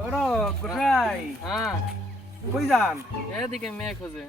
ওরা কোথায়? হ্যাঁ। কই যান? এদিকে মেয়ে খোঁজে।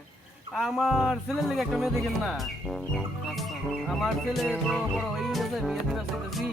আমার ছেলের লেগে একটা মেয়ে দেখেন না? আচ্ছা। আমার ছেলে তো বড় হয়ে গেছে বিয়ে দিতে চাইতেছি।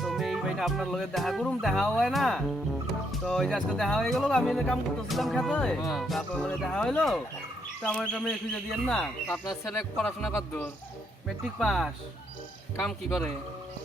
তো মেয়ে ভাইটা আপনার লগে দেখা করুম দেখা হয় না। তো ওই যে আজকে দেখা হয়ে গেল আমি এনে কাম করতেছিলাম খেতে। হ্যাঁ। আপনার লগে দেখা হইল? তো আমার একটা মেয়ে খুঁজে দিয়েন না। আপনার ছেলে পড়াশোনা কত দূর মেট্রিক পাস। কাম কি করে?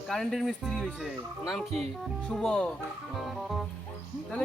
কারেন্টের মিস্ত্রি হয়েছে নাম কি? শুভ।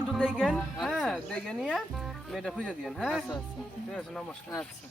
একটু দেখেন হ্যাঁ দেখে নিয়ে মেয়েটা খুঁজে দিয়েন হ্যাঁ? আচ্ছা আচ্ছা। ঠিক আছে নমস্কার। আচ্ছা।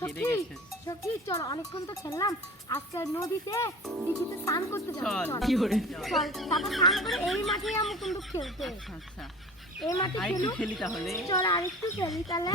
সখী সখী চল অনেকক্ষণ তো খেললাম। আজকে নদীতে দিঘিতে স্নান করতে যাব চল কি করে? চল তারপর স্নান করে এই মাঠে যাব কিন্তু খেলতে। আচ্ছা এই মাঠে খেলি তাহলে। চল আর একটু খেলি তাহলে।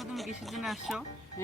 তুমি কিসের জন্য আসছো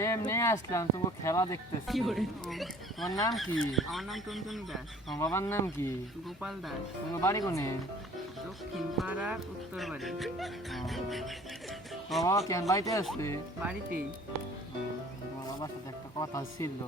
এমনি আসলাম তোমার খেলা দেখতেছি তোমার নাম কি আমার নাম টুনটুনি দাস বাবার নাম কি গোপাল দাস তোমার বাড়ি কোনে দক্ষিণ পাড়ার উত্তর বাড়ি তোমার বাবা কেন বাড়িতে আসছে বাড়িতেই বাবার সাথে একটা কথা ছিল।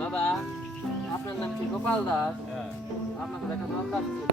বাবা আপনার নাম কি গোপাল দাস? আপনার সাথে একটা দরকার ছিল।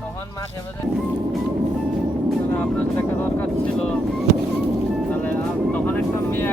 তখন মাঠে বাজে তাহলে আপনার একটা দরকার ছিল।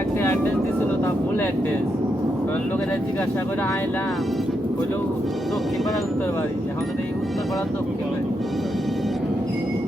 একটা অ্যাড্রেস দিছিল তা ভুল অ্যাড্রেস কারণ লোকেরা জিজ্ঞাসা করে আইলাম বললেও দক্ষিণ পাড়ার উত্তর বাড়ি। এখন তো এই উত্তর পাড়ার দক্ষিণ বাড়ি।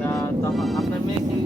তা তখন আপনার মেয়ে কি?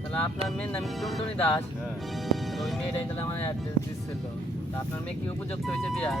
তাহলে আপনার মেয়ের নাম টুনটুনি দাস? তাহলে ওই মেয়েটাই তাহলে আমার অ্যাড্রেস দিচ্ছিল তা আপনার মেয়ে কি উপযুক্ত হয়েছে বিয়ার?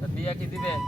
তা বিয়া কি দিবেন?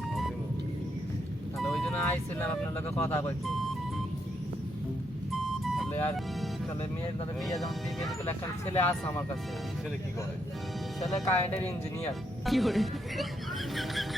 তাহলে ওই জন্য আইছিলাম আপনার লোকে কথা কইতে। তাহলে আর তাহলে মেয়ের তাহলে বিয়ে যখন দিবে তাহলে একটা ছেলে আছে আমার কাছে। ছেলে কি করে? ছেলে কারেন্টের ইঞ্জিনিয়ার। কি করে?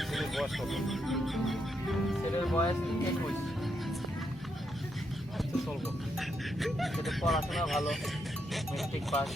ছেলে বয়স কত? ছেলের বয়স একুশ। আচ্ছা চলবো ছেলে পড়াশোনা ভালো মেট্রিক পাস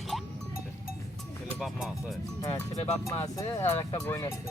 ছেলে বাপ মা আছে? হ্যাঁ ছেলে বাপ মা আছে আর একটা বোন আছে।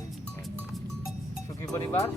সুখী পরিবার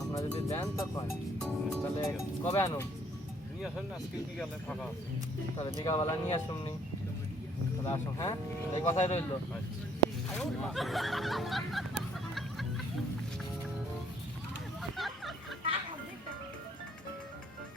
আপনারা যদি দেন তো কয় তাহলে কবে আনুন নিয়ে আসেন না আজকে বিকালে ফাঁকা আছে। তাহলে বিকালবেলা নিয়ে আসুন নি। তাহলে আসুন হ্যাঁ? এই কথাই রইল।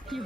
কি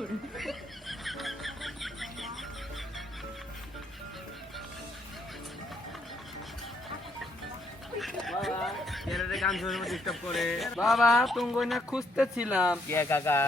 করে বাবা তুমি না খুঁজতেছিলাম। কে কাকা?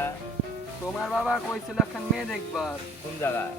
তোমার বাবা কইছিল এখন মেয়ে দেখবার। কোন জায়গায়?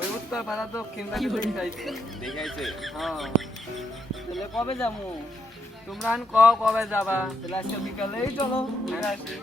ওই উত্তর পাড়া দক্ষিণ পাড়া দেখাইছে। দেখাইছে? হ্যাঁ। তাহলে কবে যাব তোমরা আন কও কবে যাবা? তাহলে আজকে বিকালেই চলো আছে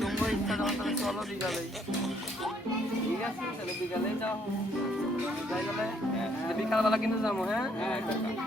তোমরা ইচ্ছা যখন তাহলে চলো বিকালে ঠিক আছে তাহলে বিকালেই যাও। যাই গেলে বিকালবেলা কিন্তু যাব হ্যাঁ? হ্যাঁ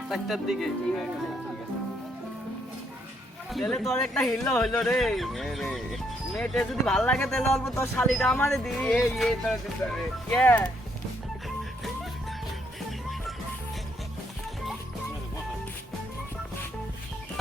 চারটার দিকে। তাহলে তোর একটা হিল্লো হইল রে। মেয়েটা যদি ভালো লাগে তাহলে অল্প তোর শালিটা আমারে দি। কে?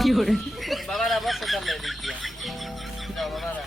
কি করে বাবারা বসো তাহলে এদিক দিয়া। যাও বাবারা।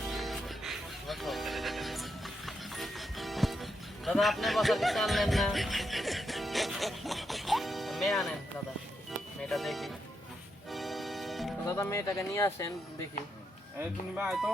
দাদা আপনি বসার কিছু আনলেন না? মেয়ে আনেন দাদা। মেয়েটা দেখি। দাদা মেয়েটাকে নিয়ে আসেন দেখি। তুমি ভাই তো?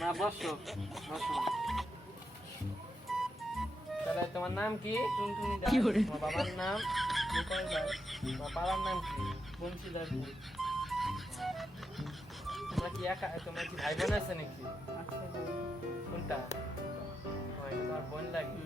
না বসো বসো তাহলে তোমার নাম কি টুনটুনি দাস। কি করে? তোমার বাবার নাম গোপাল দাস তোমার বাবার নাম কি বংশীধর দাস। তোমরা কি একা তোমরা কি ভাই বোন আছে নাকি? আচ্ছা কোনটা তোমার বোন লাগে।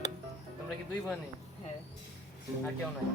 তোমরা কি দুই বোনই? হ্যাঁ। আর কেউ নাই।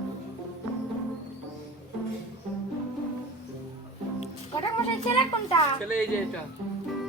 মশাই ছেলে কোনটা? ছেলে এই যে এটা।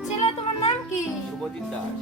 ছেলে তোমার নাম কি? শুভজিৎ দাস।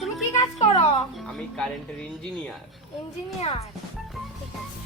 তুমি কি কাজ করো? আমি কারেন্টের ইঞ্জিনিয়ার ইঞ্জিনিয়ার ঠিক আছে।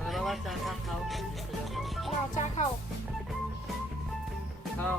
বাবা চা চা খাও। নাও চা খাও। খাও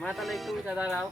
মা, তাহলে দাঁড়াও।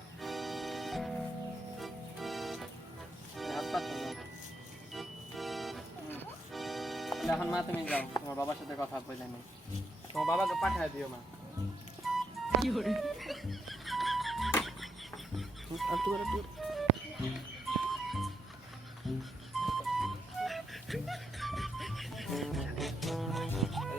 মা, তুমি যাও। তোমার বাবার সাথে কথা বলে নেই। তোমার বাবাকে পাঠিয়ে দিও মা।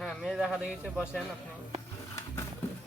হ্যাঁ মেয়ে দেখা দেখেছে বসেন আপনি।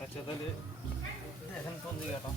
আচ্ছা তাহলে এখন কোন জায়গাটা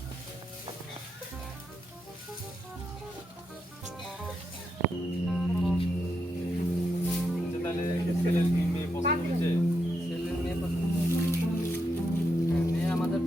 আচ্ছা, তাহলে ছেলের মেয়ে পছন্দ হয়েছে?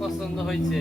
পছন্দ হয়েছে।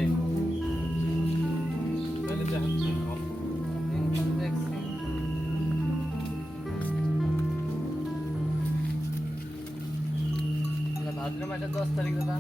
ভাদ্র মাসের দশ তারিখ দাদা।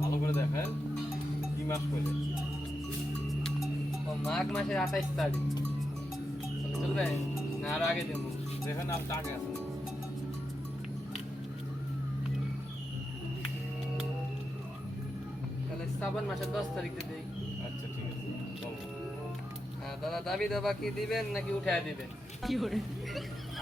ভালো করে দেখেন কি মাস করে ও মাঘ মাসের আঠাইশ তারিখ। চলবে? না আরও আগে দেবো। দেখেন আপনি আগে আছেন শ্রাবণ মাসের দশ তারিখে দিই। আচ্ছা ঠিক আছে। হ্যাঁ দাদা দাবি দাবা কি দিবেন নাকি উঠায় দিবেন?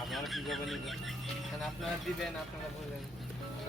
আপনারা কীভাবে নেবেন কারণ আপনারা দিবেন আপনারা বলবেন।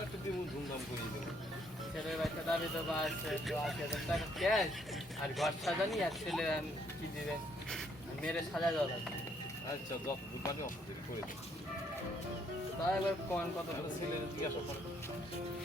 একটু দিব ধুমধাম করে দেবেন ছেলের বাচ্চা দাবি দেবা আছে তো আশি হাজার টাকা ক্যাশ। আর ঘর সাজানি আর ছেলে কি দিবেন? আর মেয়েরে সাজা দেওয়া আচ্ছা দোকানে অপোজিট করে দেবেন কত জিজ্ঞাসা করেন।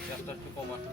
গ্যাসটা একটু কম আছে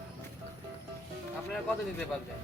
আপনারা কত দিতে পারবেন?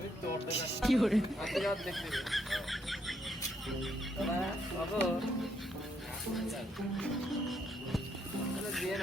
ওই তো অর্ধেক অর্ধেক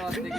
অর্ধেক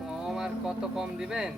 কম আর কত কম দিবেন?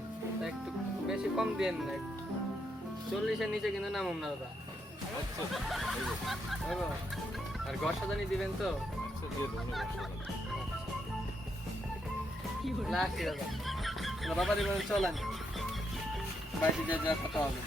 একটু বেশি কম দিবেন না। চল্লিশের নিচে কিন্তু নামুন না দাদা। হইবো? আর ঘর সাজানি দিবেন তো? বাবা দিবেন চলেন। বাড়িতে যা যা কথা হবে।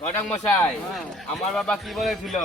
ঘটক মশাই হ্যাঁ। আমার বাবা কি বলেছিল?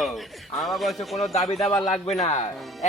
আমার বলছে কোনো দাবি দাবা লাগবে না।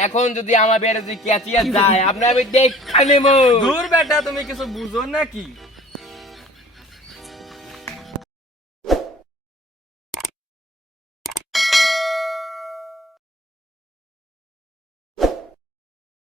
এখন যদি আমার বেড়ে যদি ক্যাচিয়া যায় আপনি আমি দেখা নেব। দূর বেটা তুমি কিছু বুঝো নাকি?